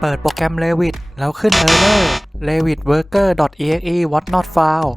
เปิดโปรแกรม Revit แล้วขึ้น Error Revit Worker exe what not found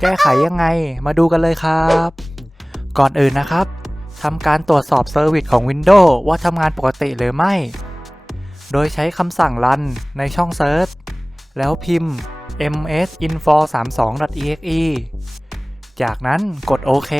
แก้ไขยังไง มาดูกันเลยครับ ก่อนอื่นนะครับทำการตรวจสอบเซอร์วิสของ Windows ว่าทำงานปกติหรือไม่ โดยใช้คำสั่ง run ในช่อง Search แล้วพิมพ์ msinfo32.exe จากนั้นกดโอเค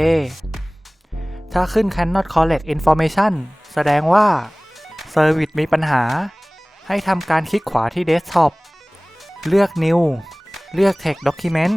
ถ้าขึ้น cannot collect information แสดงว่า Service มีปัญหา ให้ทำการคลิกขวาที่ Desktop เลือก New เลือก Text Document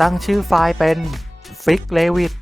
ตั้งชื่อไฟล์เป็น Fix Revit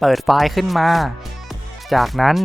เปิดไฟล์ขึ้นมา จากนั้น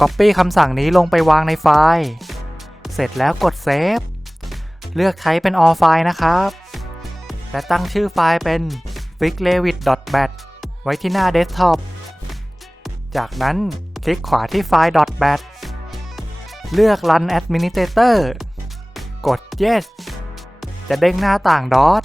Copy คำสั่งนี้ลงไปวางในไฟล์ เสร็จแล้วกด Save เลือกใช้เป็น all file นะครับ และตั้งชื่อไฟล์เป็น fixrevit.bat ไว้ที่หน้า Desktop จากนั้นคลิกขวาที่ไฟล์ .bat เลือก Run Administrator กด Yes จะเด้งหน้าต่าง DOT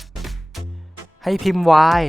ให้พิมพ์ Y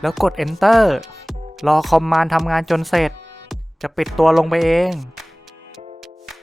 แล้วกด Enter รอคอมมานด์ทำงานจนเสร็จ จะปิดตัวลงไปเอง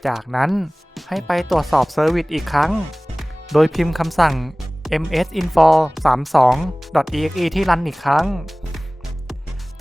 จากนั้นให้ไปตรวจสอบเซอร์วิสอีกครั้ง โดยพิมพ์คำสั่ง msinfo 32 exe ที่รันอีกครั้ง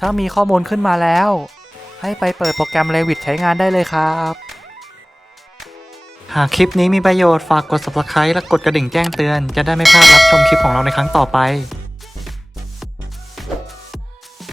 ถ้ามีข้อมูลขึ้นมาแล้ว ให้ไปเปิดโปรแกรม Revit ใช้งานได้เลยครับ หากคลิปนี้มีประโยชน์ฝากกด subscribe และกดกระดิ่งแจ้งเตือน จะได้ไม่พลาดรับชมคลิปของเราในครั้งต่อไป